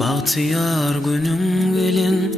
Bahtiyar günün bilen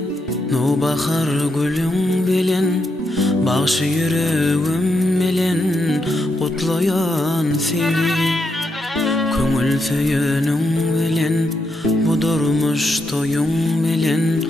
No bahar gülün bilen Bağşı yüreğim bilen Kutlayan seni Köngül söyünün bilen Budurmuş toyun bilen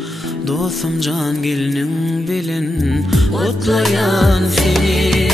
Dostum can gelinin bilen Kutlayan seni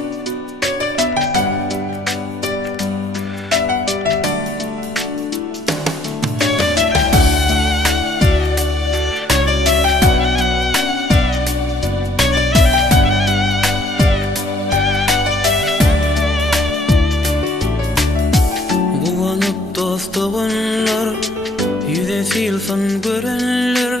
silsin görenler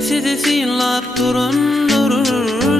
Sizi sinlap durundur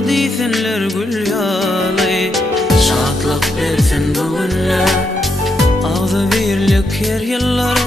Deysinler gül yalı Şatlık versin bu günler Ağzı birlik her yıllar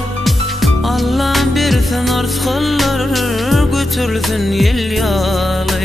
Allah'ım bersin arzkallar Götürsün yel yalı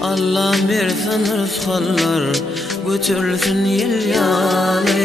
Allah'ım bersin arzkallar Götürsün yel yalı